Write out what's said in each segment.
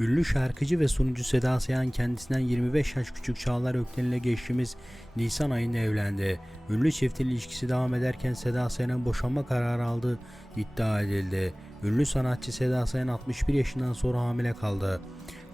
Ünlü şarkıcı ve sunucu Seda Sayan kendisinden 25 yaş küçük Çağlar Ökten ile geçtiğimiz Nisan ayında evlendi. Ünlü çiftin ilişkisi devam ederken Seda Sayan'ın boşanma kararı aldığı iddia edildi. Ünlü sanatçı Seda Sayan 61 yaşından sonra hamile kaldı.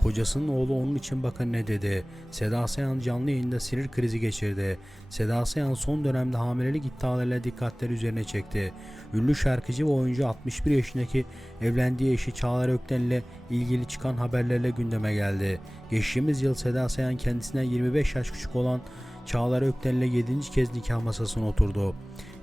Kocasının oğlu onun için bakın ne dedi. Seda Sayan canlı yayında sinir krizi geçirdi. Seda Sayan son dönemde hamilelik iddialarıyla dikkatleri üzerine çekti. Ünlü şarkıcı ve oyuncu 61 yaşındaki evlendiği eşi Çağlar Ökten ile ilgili çıkan haberlerle gündeme geldi. Geçtiğimiz yıl Seda Sayan kendisinden 25 yaş küçük olan Çağlar Ökten ile 7. kez nikah masasına oturdu.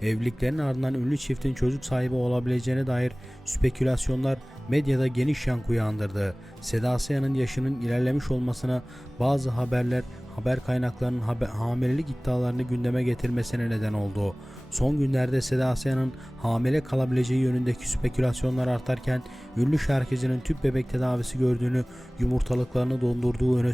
Evliliklerin ardından ünlü çiftin çocuk sahibi olabileceğine dair spekülasyonlar medyada geniş yankı uyandırdı. Seda Sayan'ın yaşının ilerlemiş olmasına bazı haberler haber kaynaklarının haber, hamilelik iddialarını gündeme getirmesine neden oldu. Son günlerde Seda Sayan'ın hamile kalabileceği yönündeki spekülasyonlar artarken ünlü şarkıcının tüp bebek tedavisi gördüğünü yumurtalıklarını dondurduğu öne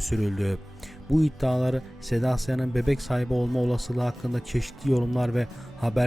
sürüldü. Bu iddiaları Seda Sayan'ın bebek sahibi olma olasılığı hakkında çeşitli yorumlar ve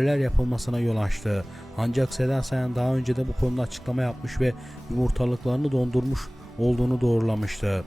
haberler yapılmasına yol açtı. Ancak Seda Sayan daha önce de bu konuda açıklama yapmış ve yumurtalıklarını dondurmuş olduğunu doğrulamıştı.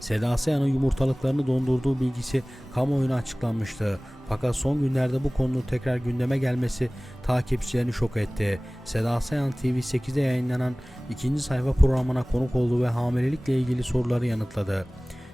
Seda Sayan'ın yumurtalıklarını dondurduğu bilgisi kamuoyuna açıklanmıştı. Fakat son günlerde bu konunun tekrar gündeme gelmesi takipçilerini şok etti. Seda Sayan TV8'de yayınlanan ikinci sayfa programına konuk oldu ve hamilelikle ilgili soruları yanıtladı.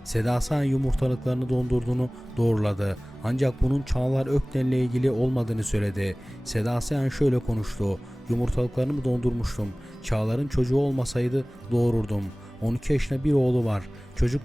Seda Sayan yumurtalıklarını dondurduğunu doğruladı. Ancak bunun Çağlar Ökten'le ilgili olmadığını söyledi. Seda Sayan şöyle konuştu. Yumurtalıklarımı dondurmuştum. Çağlar'ın çocuğu olmasaydı doğururdum. 12 yaşında bir oğlu var. Çocuk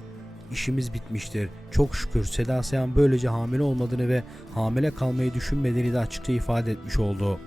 işimiz bitmiştir. Çok şükür Seda Sayan böylece hamile olmadığını ve hamile kalmayı düşünmediğini de açıkça ifade etmiş oldu.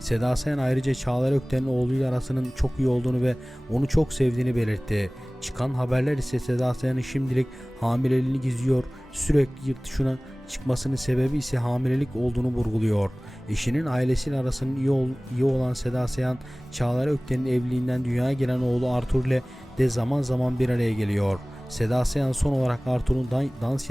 Seda Sayan ayrıca Çağlar Ökten'in oğluyla arasının çok iyi olduğunu ve onu çok sevdiğini belirtti. Çıkan haberler ise Seda Sayan'ın şimdilik hamileliğini gizliyor, sürekli yurt dışına çıkmasının sebebi ise hamilelik olduğunu vurguluyor. Eşinin ailesiyle arasının iyi, ol- iyi olan Seda Sayan, Çağlar Ökten'in evliliğinden dünyaya gelen oğlu Arthur ile de zaman zaman bir araya geliyor. Seda Sayan son olarak Arthur'un dan- dans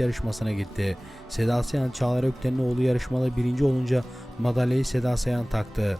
yarışmasına gitti. Seda Sayan Çağlar Ökten'in oğlu yarışmada birinci olunca madalyayı Seda Sayan taktı.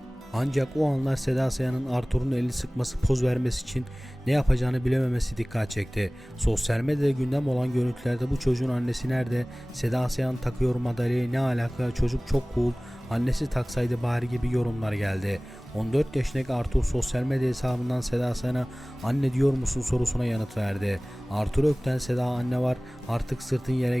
Ancak o anlar Seda Sayan'ın Arthur'un elini sıkması poz vermesi için ne yapacağını bilememesi dikkat çekti. Sosyal medyada gündem olan görüntülerde bu çocuğun annesi nerede? Seda Sayan takıyor madalyayı ne alaka çocuk çok cool annesi taksaydı bari gibi yorumlar geldi. 14 yaşındaki Arthur sosyal medya hesabından Seda Sayan'a anne diyor musun sorusuna yanıt verdi. Arthur Ökten Seda anne var artık sırtın yere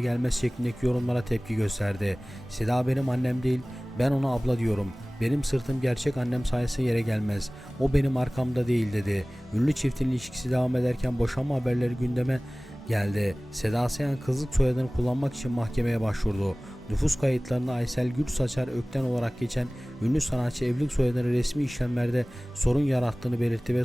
gelmez şeklindeki yorumlara tepki gösterdi. Seda benim annem değil ben ona abla diyorum. Benim sırtım gerçek annem sayesinde yere gelmez. O benim arkamda değil dedi. Ünlü çiftin ilişkisi devam ederken boşanma haberleri gündeme geldi. Seda Sayan kızlık soyadını kullanmak için mahkemeye başvurdu. Nüfus kayıtlarında Aysel Gülsaçar Ökten olarak geçen ünlü sanatçı evlilik soyadını resmi işlemlerde sorun yarattığını belirtti ve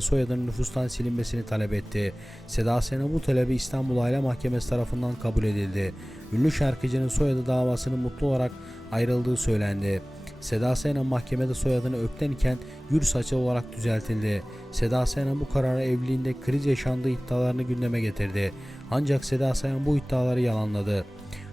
soyadının nüfustan silinmesini talep etti. Seda Sayan'ın bu talebi İstanbul Aile Mahkemesi tarafından kabul edildi. Ünlü şarkıcının soyadı davasının mutlu olarak ayrıldığı söylendi. Seda Sayan'ın mahkemede soyadını Ökten iken Gürsaç'a olarak düzeltildi. Seda Sayan'ın bu kararı evliliğinde kriz yaşandığı iddialarını gündeme getirdi. Ancak Seda Sayan bu iddiaları yalanladı.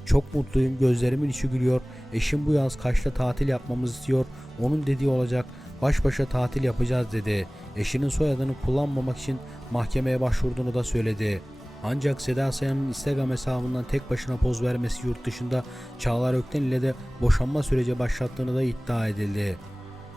Çok mutluyum, gözlerimin içi gülüyor. Eşim bu yaz Kaş'ta tatil yapmamızı istiyor. Onun dediği olacak. Baş başa tatil yapacağız dedi. Eşinin soyadını kullanmamak için mahkemeye başvurduğunu da söyledi. Ancak Seda Sayan'ın Instagram hesabından tek başına poz vermesi yurt dışında Çağlar Ökten ile de boşanma süreci başlattığını da iddia edildi.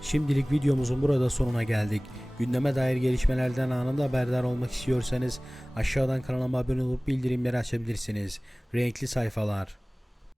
Şimdilik videomuzun burada sonuna geldik. Gündeme dair gelişmelerden anında haberdar olmak istiyorsanız aşağıdan kanalıma abone olup bildirimleri açabilirsiniz. Renkli sayfalar.